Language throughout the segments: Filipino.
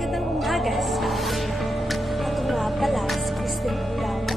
magandang umaga sa atin. Ako nga pala si Kristen Ulawa.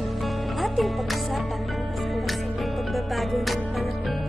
Ating pag-usapan ang sa may pagbabago ng panahon.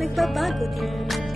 Nagbabago din ang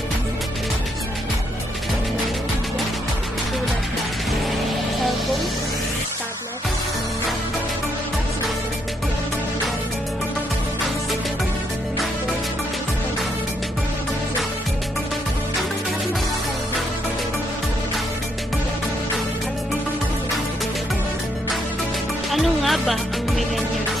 Ano nga ba ang millennials?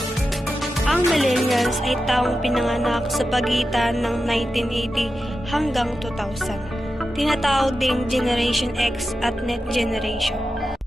Ang millennials ay taong pinanganak sa pagitan ng 1980 hanggang 2000. Tinatawag ding Generation X at Net Generation.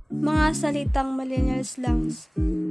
Mga salitang millennials lang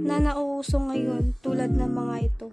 na nauuso ngayon tulad ng mga ito.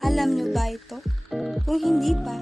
Alam nyo ba ito? Kung hindi pa,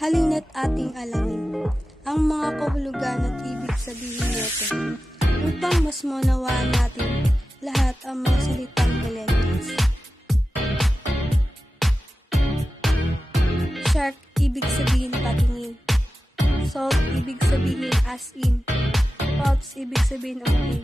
halina't ating alamin ang mga kahulugan at ibig sabihin nito upang mas maunawaan natin salitang millennials. Shark, ibig sabihin patingin. Salt, ibig sabihin as in. Pouts, ibig sabihin okay.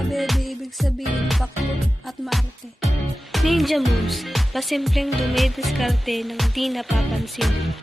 Abebe, ibig sabihin paklo at maarte. Ninja moves, pasimpleng dumidiskarte ng di napapansin.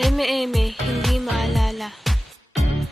Eme-eme, hindi maalala.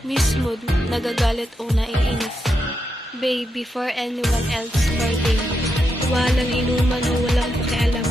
Mismood, nagagalit o naiinis. Babe, before anyone else birthday. Walang inuman o walang pakialam.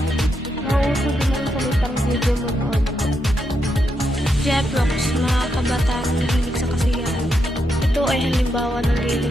Nauso din ang salitang video mo noon. Jet rocks, mga kabataan na hilig sa kasiyahan. Ito ay halimbawa ng gailing